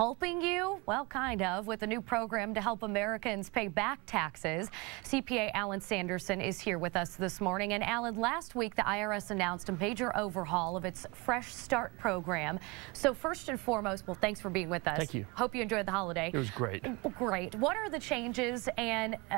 helping you? Well, kind of, with a new program to help Americans pay back taxes. CPA Alan Sandersen is here with us this morning. And Alan, last week the IRS announced a major overhaul of its Fresh Start program. So first and foremost, well, thanks for being with us. Thank you. Hope you enjoyed the holiday. It was great. Great. What are the changes and uh,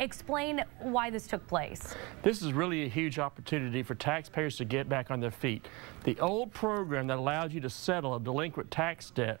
explain why this took place? This is really a huge opportunity for taxpayers to get back on their feet. The old program that allowed you to settle a delinquent tax debt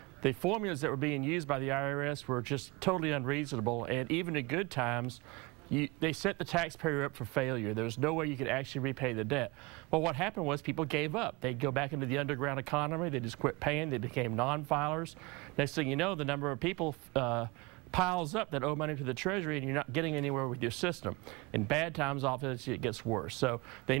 the formulas that were being used by the IRS were just totally unreasonable, and even in good times, you, they set the taxpayer up for failure. There was no way you could actually repay the debt. Well, what happened was people gave up. They'd go back into the underground economy. They just quit paying. They became non-filers. Next thing you know, the number of people uh, piles up that owe money to the Treasury and you're not getting anywhere with your system. In bad times, obviously, it gets worse. So they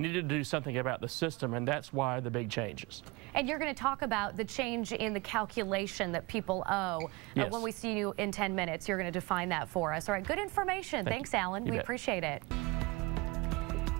needed to do something about the system, and that's why the big changes. And you're going to talk about the change in the calculation that people owe. Uh, yes. Uh, when we see you in 10 minutes, you're going to define that for us. All right, good information. Thank Thanks, you. Alan. You we bet. appreciate it.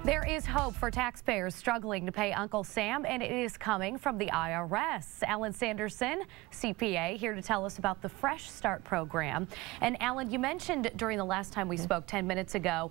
There is hope for taxpayers struggling to pay Uncle Sam, and it is coming from the IRS. Alan Sandersen, CPA, here to tell us about the Fresh Start program. And Alan, you mentioned during the last time we mm-hmm. spoke 10 minutes ago,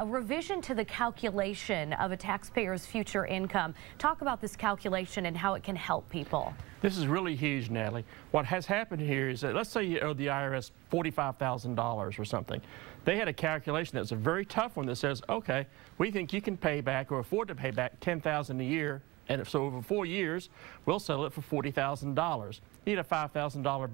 a revision to the calculation of a taxpayer's future income. Talk about this calculation and how it can help people. This is really huge, Natalie. What has happened here is that let's say you owe the IRS $45,000 or something. They had a calculation that was a very tough one that says, okay, we think you can pay back or afford to pay back 10,000 a year, and so over four years, we'll settle it for $40,000. You need a $5,000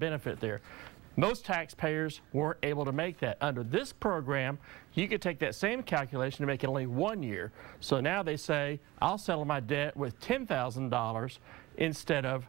benefit there. Most taxpayers weren't able to make that. Under this program, you could take that same calculation and make it only one year. So now they say, I'll settle my debt with $10,000 instead of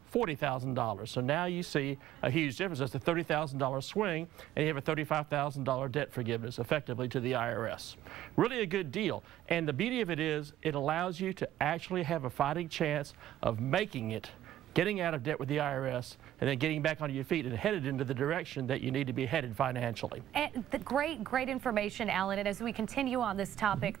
$40,000. So now you see a huge difference. That's a $30,000 swing, and you have a $35,000 debt forgiveness effectively to the IRS. Really a good deal. And the beauty of it is it allows you to actually have a fighting chance of making it getting out of debt with the IRS, and then getting back on your feet and headed into the direction that you need to be headed financially. And the great, great information, Alan. And as we continue on this topic, mm -hmm.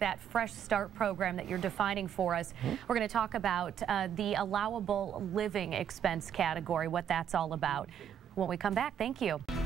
that Fresh Start program that you're defining for us, mm -hmm. we're going to talk about uh, the allowable living expense category, what that's all about. When we come back, thank you.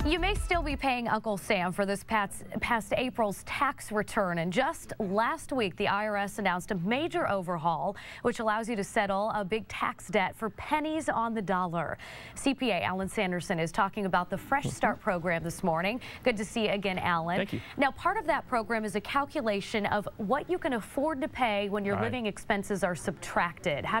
You may still be paying Uncle Sam for this past, past, April's tax return. And just last week, the IRS announced a major overhaul, which allows you to settle a big tax debt for pennies on the dollar. CPA Alan Sandersen is talking about the Fresh mm-hmm. Start program this morning. Good to see you again, Alan. Thank you. Now, part of that program is a calculation of what you can afford to pay when your right. living expenses are subtracted. How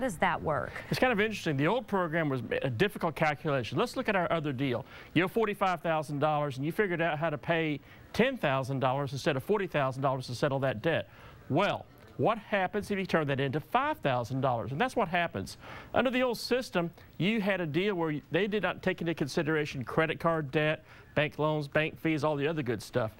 does that work? It's kind of interesting. The old program was a difficult calculation. Let's look at our other deal. You have 45000 $40,000 and you figured out how to pay $10,000 instead of $40,000 to settle that debt. Well, what happens if you turn that into $5,000? And that's what happens. Under the old system, you had a deal where they did not take into consideration credit card debt, bank loans, bank fees, all the other good stuff.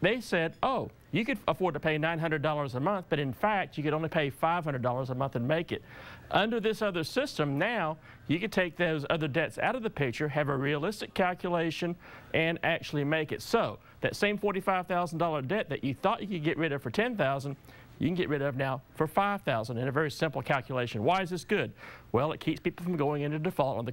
They said, oh, you could afford to pay $900 a month, but in fact, you could only pay $500 a month and make it. Under this other system, now you could take those other debts out of the picture, have a realistic calculation, and actually make it. So that same $45,000 debt that you thought you could get rid of for $10,000, you can get rid of now for 5000 in a very simple calculation. Why is this good? Well, it keeps people from going into default on the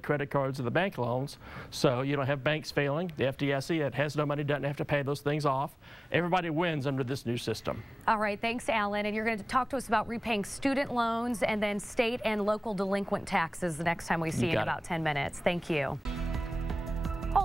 credit cards or the bank loans, so you don't have banks failing. The FDIC that has no money doesn't have to pay those things off. Everybody wins under this new system. All right, thanks, Alan. And you're going to talk to us about repaying student loans and then state and local delinquent taxes the next time we see you, you in about 10 minutes. Thank you.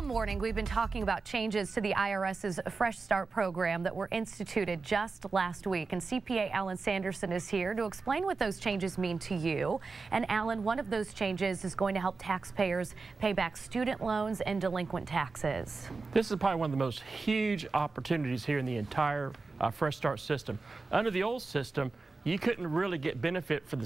Morning, we've been talking about changes to the IRS's Fresh Start program that were instituted just last week. And CPA Alan Sandersen is here to explain what those changes mean to you. And Alan, one of those changes is going to help taxpayers pay back student loans and delinquent taxes. This is probably one of the most huge opportunities here in the entire uh, Fresh Start system. Under the old system, you couldn't really get benefit for the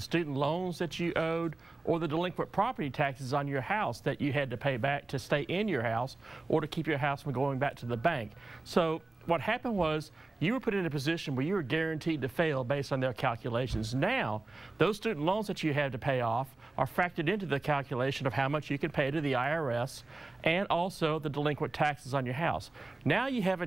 student loans that you owed or the delinquent property taxes on your house that you had to pay back to stay in your house or to keep your house from going back to the bank. So what happened was you were put in a position where you were guaranteed to fail based on their calculations. Now, those student loans that you had to pay off are factored into the calculation of how much you can pay to the IRS and also the delinquent taxes on your house. Now you have a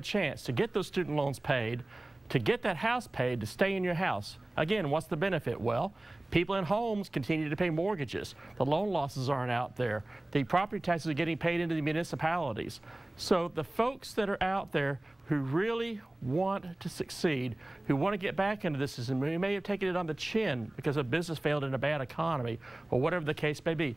chance to get those student loans paid to get that house paid to stay in your house. Again, what's the benefit? Well, people in homes continue to pay mortgages. The loan losses aren't out there. The property taxes are getting paid into the municipalities. So the folks that are out there who really want to succeed, who want to get back into this system, who may have taken it on the chin because a business failed in a bad economy, or whatever the case may be,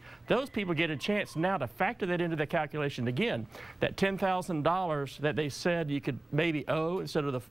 those people get a chance now to factor that into the calculation again. That $10,000 that they said you could maybe owe instead of the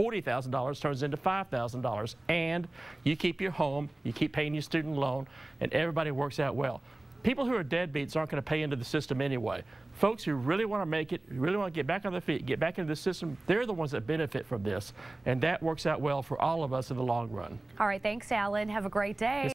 $40,000 turns into $5,000 and you keep your home, you keep paying your student loan, and everybody works out well. People who are deadbeats aren't going to pay into the system anyway. Folks who really want to make it, really want to get back on their feet, get back into the system, they're the ones that benefit from this. And that works out well for all of us in the long run. All right, thanks, Alan. Have a great day.